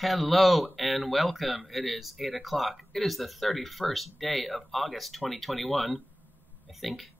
Hello and welcome. It is 8 o'clock. It is the 31st day of August 2021, I think.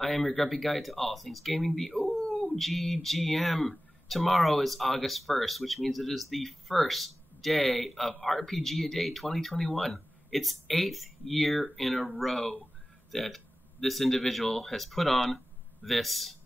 I am your grumpy guide to all things gaming, the OGGM. Tomorrow is August 1st, which means it is the first day of RPG A Day 2021. It's eighth year in a row that this individual has put on this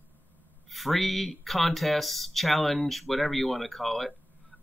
free contest, challenge, whatever you want to call it.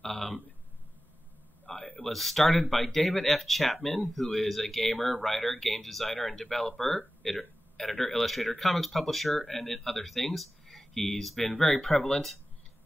Um, uh, it was started by David F. Chapman, who is a gamer, writer, game designer, and developer, editor, editor illustrator, comics publisher, and other things. He's been very prevalent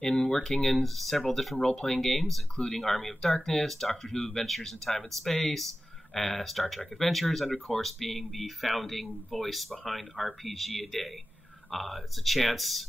in working in several different role playing games, including Army of Darkness, Doctor Who Adventures in Time and Space, uh, Star Trek Adventures, and of course, being the founding voice behind RPG A Day. Uh, it's a chance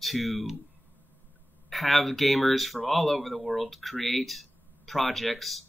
to have gamers from all over the world create projects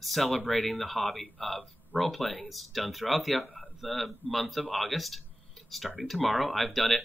celebrating the hobby of role playing. It's done throughout the, the month of August, starting tomorrow. I've done it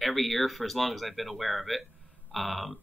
every year for as long as I've been aware of it. Um,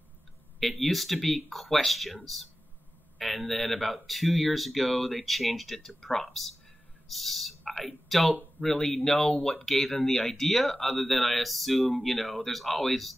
it used to be questions, and then about two years ago, they changed it to prompts. I don't really know what gave them the idea, other than I assume, you know, there's always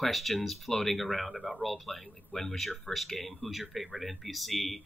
questions floating around about role playing. Like, when was your first game? Who's your favorite NPC?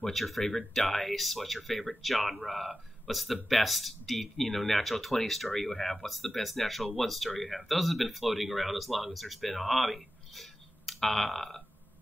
What's your favorite dice? What's your favorite genre? What's the best, you know, natural twenty story you have? What's the best natural one story you have? Those have been floating around as long as there's been a hobby. Uh,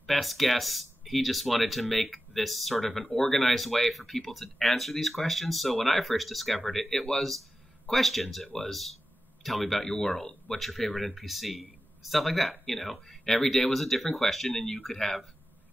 best guess, he just wanted to make this sort of an organized way for people to answer these questions. So when I first discovered it, it was questions. It was, tell me about your world. What's your favorite NPC? Stuff like that. You know, every day was a different question, and you could have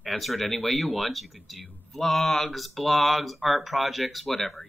answer it any way you want. You could do vlogs, blogs, art projects, whatever,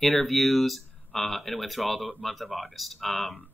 interviews, uh, and it went through all the month of August. Um,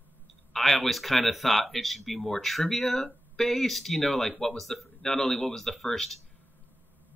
I always kind of thought it should be more trivia based. You know, like what was the not only what was the first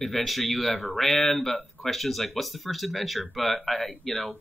adventure you ever ran, but questions like what's the first adventure. But I, you know,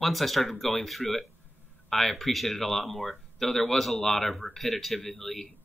once I started going through it, I appreciated a lot more though there was a lot of repetitively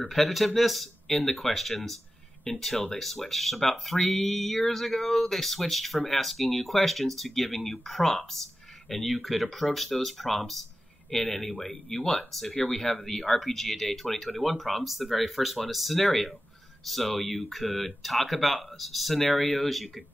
repetitiveness in the questions until they switched. So about three years ago, they switched from asking you questions to giving you prompts, and you could approach those prompts in any way you want. So here we have the RPG A Day 2021 prompts. The very first one is scenario. So you could talk about scenarios, you could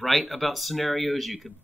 write about scenarios, you could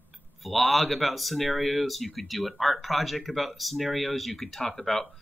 vlog about scenarios. You could do an art project about scenarios. You could talk about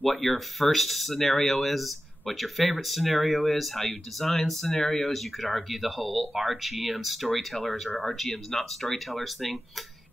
what your first scenario is, what your favorite scenario is, how you design scenarios. You could argue the whole RGM storytellers or RGM's not storytellers thing.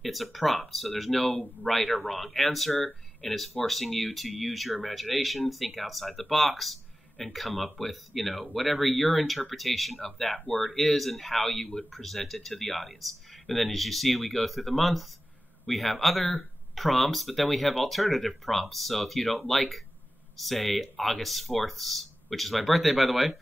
It's a prompt, so there's no right or wrong answer, and it's forcing you to use your imagination, think outside the box, and come up with you know whatever your interpretation of that word is and how you would present it to the audience and then as you see, we go through the month. We have other prompts, but then we have alternative prompts. So if you don't like, say, August 4th's, which is my birthday, by the way,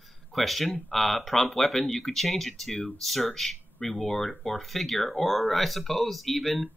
question, uh, prompt weapon, you could change it to search, reward, or figure, or I suppose even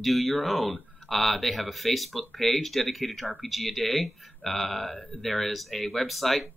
do your own. Uh, they have a Facebook page dedicated to RPG a Day. Uh, there is a website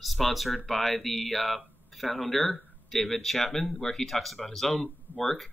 sponsored by the uh, founder, David Chapman, where he talks about his own work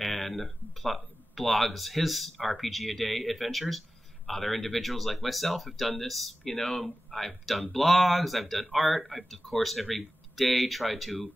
and pl- blogs his RPG a day adventures. Other individuals like myself have done this. You know, I've done blogs, I've done art. I've, of course, every day tried to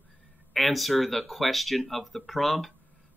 answer the question of the prompt.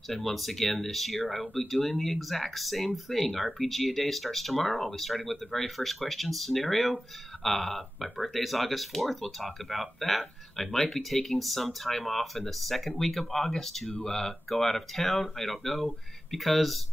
And once again this year, I will be doing the exact same thing. RPG a day starts tomorrow. I'll be starting with the very first question scenario. Uh, my birthday is August 4th. We'll talk about that. I might be taking some time off in the second week of August to uh, go out of town. I don't know because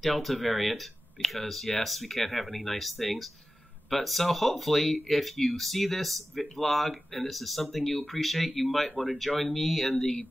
Delta variant, because yes, we can't have any nice things. But so hopefully, if you see this vlog and this is something you appreciate, you might want to join me and the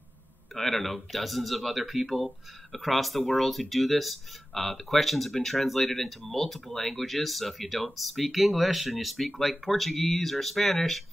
I don't know, dozens of other people across the world who do this. Uh, the questions have been translated into multiple languages, so if you don't speak English and you speak like Portuguese or Spanish,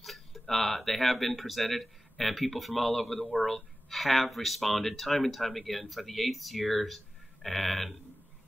uh, they have been presented, and people from all over the world have responded time and time again for the eighth years. And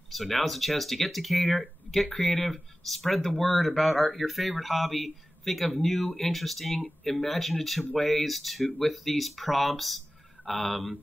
so now's a chance to get to cater, get creative, spread the word about our, your favorite hobby, think of new, interesting, imaginative ways to with these prompts, um,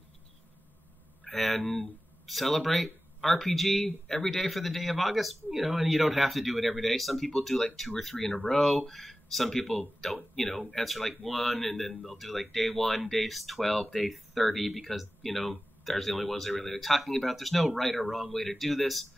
and celebrate RPG every day for the day of August. You know, and you don't have to do it every day. Some people do like two or three in a row. Some people don't, you know, answer like one, and then they'll do like day one, day twelve, day thirty, because you know there's the only ones they're really talking about. There's no right or wrong way to do this.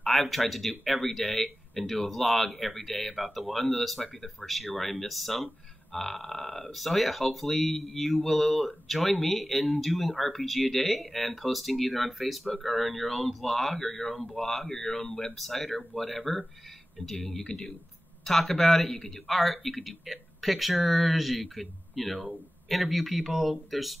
I've tried to do every day and do a vlog every day about the one. This might be the first year where I missed some. Uh, so yeah, hopefully you will join me in doing RPG a day and posting either on Facebook or on your own vlog or your own blog or your own website or whatever. And doing, you can do talk about it. You could do art. You could do pictures. You could, you know, interview people. There's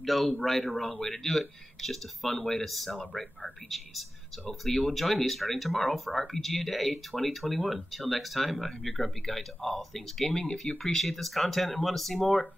no right or wrong way to do it. It's just a fun way to celebrate RPGs. So hopefully you will join me starting tomorrow for RPG a Day 2021. Till next time, I'm your grumpy guide to all things gaming. If you appreciate this content and want to see more,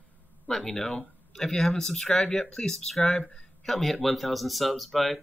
let me know. If you haven't subscribed yet, please subscribe. Help me hit 1,000 subs by, I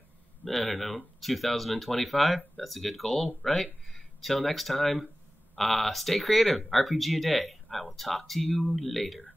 don't know, 2025. That's a good goal, right? Till next time, uh, stay creative. RPG a Day. I will talk to you later.